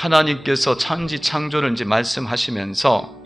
하나님께서 천지 창조를 이제 말씀하시면서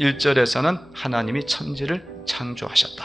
1절에서는 하나님이 천지를 창조하셨다.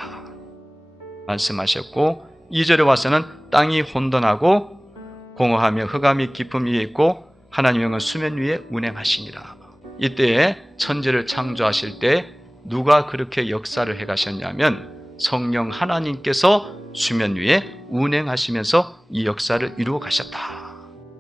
말씀하셨고 2절에 와서는 땅이 혼돈하고 공허하며 흑암이 깊음 위에 있고 하나님의 영은 수면 위에 운행하시니라. 이때에 천지를 창조하실 때 누가 그렇게 역사를 해 가셨냐면 성령 하나님께서 수면 위에 운행하시면서 이 역사를 이루어 가셨다.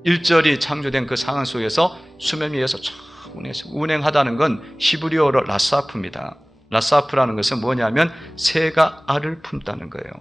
1절이 창조된 그 상황 속에서 수면 위에서 쫙 운행해서 운행하다는 건 히브리어로 라사프입니다. 라사프라는 것은 뭐냐면 새가 알을 품다는 거예요.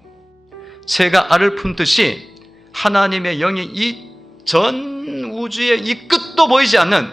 새가 알을 품듯이 하나님의 영이 이 전 우주의 이 끝도 보이지 않는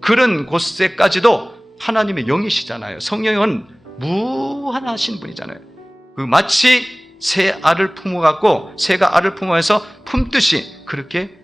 그런 곳에까지도 하나님의 영이시잖아요. 성령은 무한하신 분이잖아요. 그 마치 새 알을 품어갖고 새가 알을 품어서 품듯이 그렇게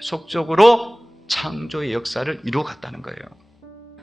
계속적으로 창조의 역사를 이루어갔다는 거예요.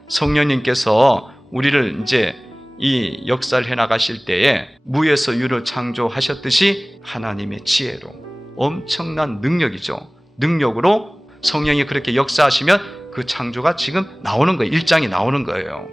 성령님께서 우리를 이제 이 역사를 해나가실 때에 무에서 유를 창조하셨듯이 하나님의 지혜로 엄청난 능력이죠. 능력으로 성령이 그렇게 역사하시면 그 창조가 지금 나오는 거예요. 일장이 나오는 거예요.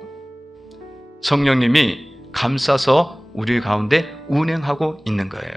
성령님이 감싸서 우리 가운데 운행하고 있는 거예요.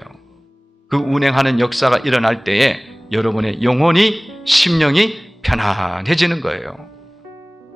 그 운행하는 역사가 일어날 때에 여러분의 영혼이 심령이 편안해지는 거예요.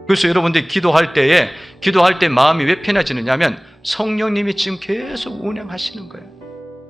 그래서 여러분들이 기도할 때에 기도할 때 마음이 왜 편해지느냐면 성령님이 지금 계속 운행하시는 거예요.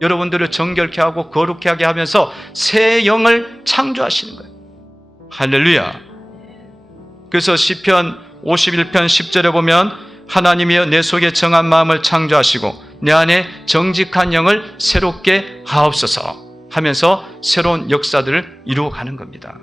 여러분들을 정결케 하고 거룩케 하게 하면서 새 영을 창조하시는 거예요. 할렐루야. 그래서 시편 51편 10절에 보면 하나님이여 내 속에 정한 마음을 창조하시고 내 안에 정직한 영을 새롭게 하옵소서 하면서 새로운 역사들을 이루어가는 겁니다.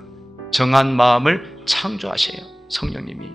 정한 마음을 창조하셔요. 성령님이.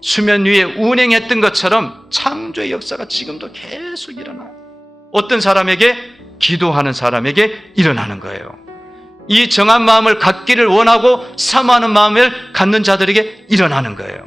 수면 위에 운행했던 것처럼 창조의 역사가 지금도 계속 일어나요. 어떤 사람에게 기도하는 사람에게 일어나는 거예요. 이 정한 마음을 갖기를 원하고 사모하는 마음을 갖는 자들에게 일어나는 거예요.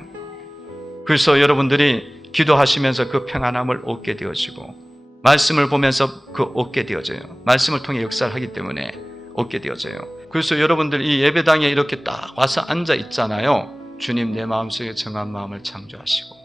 그래서 여러분들이 기도하시면서 그 평안함을 얻게 되어지고 말씀을 보면서 그 얻게 되어져요. 말씀을 통해 역사를 하기 때문에 얻게 되어져요. 그래서 여러분들 이 예배당에 이렇게 딱 와서 앉아 있잖아요. 주님 내 마음속에 정한 마음을 창조하시고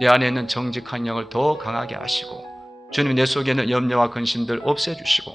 내 안에 있는 정직한 영을 더 강하게 하시고 주님 내 속에는 염려와 근심들 없애주시고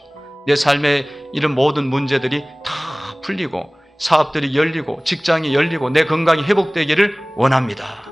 내 삶에 이런 모든 문제들이 다 풀리고 사업들이 열리고 직장이 열리고 내 건강이 회복되기를 원합니다.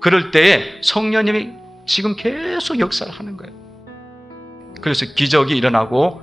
그럴 때에 성령님이 지금 계속 역사를 하는 거예요. 그래서 기적이 일어나고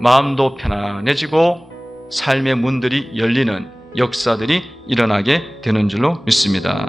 마음도 편안해지고 삶의 문들이 열리는 역사들이 일어나게 되는 줄로 믿습니다.